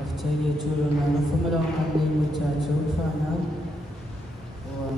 After Nafumadam and Muchacho, Fana, or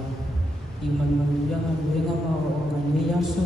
Iman Yang and Wingam or Kanyasu,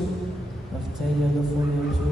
after Yagafuya to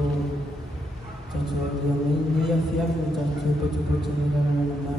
Tachoyam, India Fiafu, Tachu, but to put in the Nana,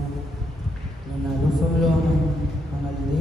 Nana Lufumadam, Anadi,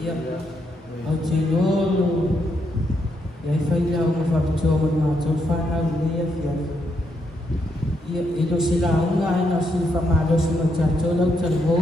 Yep, Ochilolo, Yafaya, Mufakcho, Matofana, India Fiafu. Yep, ito sila ang nga mafapcho ma si Famado si machacho lau charbo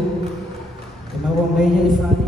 ke mawa mai ni fani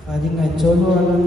fani ngai cholo ala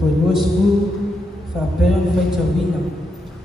polio sibu fa pero fa chawina.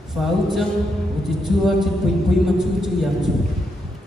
fa utang uti chua ti pui pui ma chu chu ya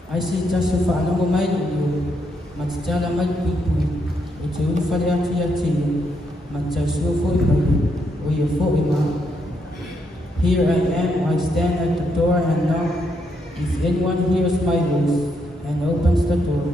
ai si Chasa fa na mo mai ni ma ti cha la mai pui pui uti u fa ya chu ya chi ma fo i mai fo i Here I am, I stand at the door and knock. If anyone hears my voice and opens the door,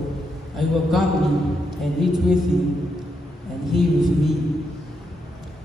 I will come in and eat with him, and he with me.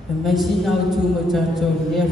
Imaginați-vă mătătoria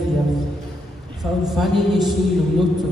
faufani Yesu ilomoto.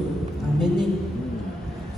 Amen.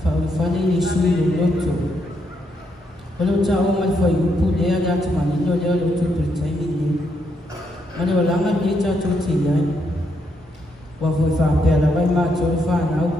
Faufani Yesu ilomoto. Olota oma faupule ya atmanino leo lotu pretending. Ani walanga lo tu titi mi ni. Mani balanga ni cha chuchi yai. wafui faapealavai matoli fanau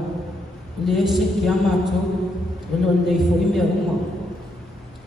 le sekia matolu o lolei foʻi mea uma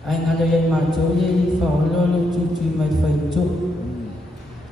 aigale iai matou le li faolo lou tutui mai faitou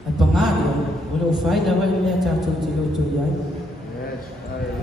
e pagalo o lou fai lava le mea tatou te lotui ai.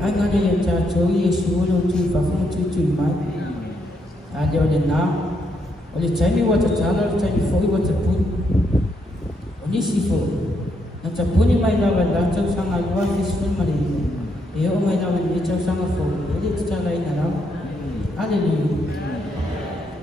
Aigale iai tatou iesu o lou tui faafamatuitui mai ale o lenā o le taimi ua tatala o le taimi foʻi ua tapui o nisi foʻi natsabony mailavalavitra hosagnaaloa fisifony maneny eo mailavamihitra hosagna fôny etytralainarao alleloia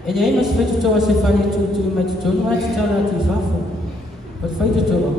eliay masy faitotrao asefaletotoy maitotrono atytralatyfafo fa faitotrao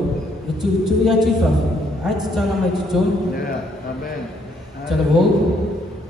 etotoy atyfafo atytrala maitotrono tsalavao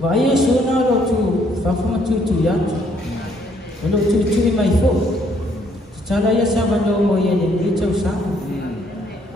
vaai esona loto fafo matoitoy ato lotoitoy maifô tsatsala ia savanao moyenimihitra hosagna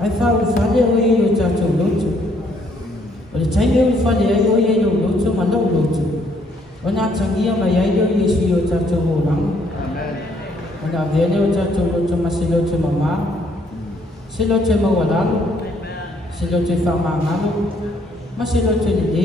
ai tsa la mai tu tu lo fa o lo lo fa le o cha cho lo chu o le chai le u fa le ai o ye lo lo chu ma lo lo chu o na chang ia ma yai lo ye su yo cha cho ho lang Amen. o na ve le o cha cho lo chu ma si lo chu ma ma si lo chu ma wa lang si lo chu fa ma ma lo ma si lo chu le le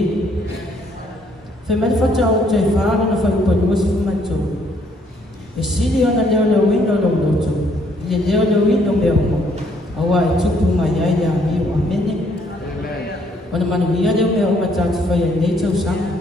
fe ma fa cha o che fa na fa po lo si ma chu e si le o le o le wi no lo lo chu le le o le no me o awa e tupu mai ai ya mi o mene ona manu ia le me o ma cha tu fai nei chau sang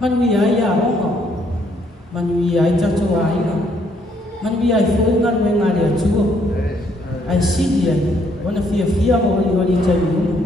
manu ia ya o ngo manu ia cha tu ai nga manu ia fu nga me nga le tu ai si dia ona fia fia mo i oli chai mi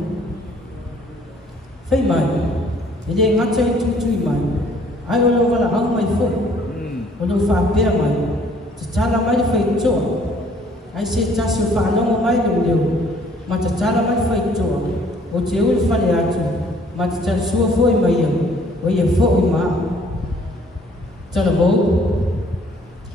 fai mai. E le nga chai tu tu mai. Ai o lo wala au mai fu o lo fa pe mai. Cha la mai fai cho ai se tasi o whaanogo mai neu leu ma tatala mai faitoa o te ule fale atu. Ma te talasua foʻi ma ia. O ia foʻi ma. Aʻu talavou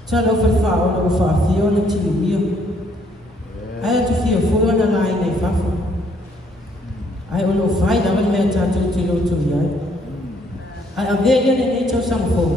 talau falefaʻaona ua faafia ona tinuia ae atufia foʻi ona laina i fafa ae o loo fai lava le mea tatou te lotui ai. Ae avea ia lenei tausagafou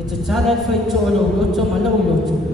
e tatala e faitoa lou loto ma lau loto.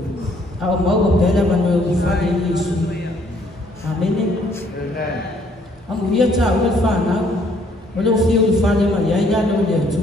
Au mau o pela mano ki fale Yesu. Amen. Amen. Amu ia cha o fa na. O lo fi o fale ma ia ia lo le tu.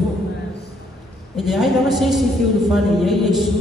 E de ai na se si fi o fale ia Yesu.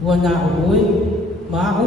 Wa na o oi ma o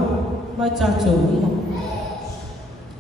ma cha cho mo.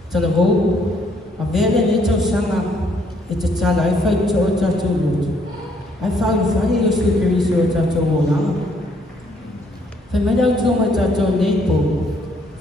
Cha lo. A vele ne cha sanga e te cha lai fa cho cha cho lo. Ai fa o fale Yesu ke ri so cha cho mo na. Fa doen we dat door Nepo.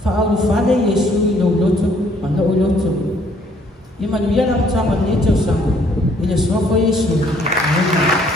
Vooral vader Jesu in Oloto, maar de Oloto. Immanuel Abtama Neto Sango, in de Swapo Jesu. Amen.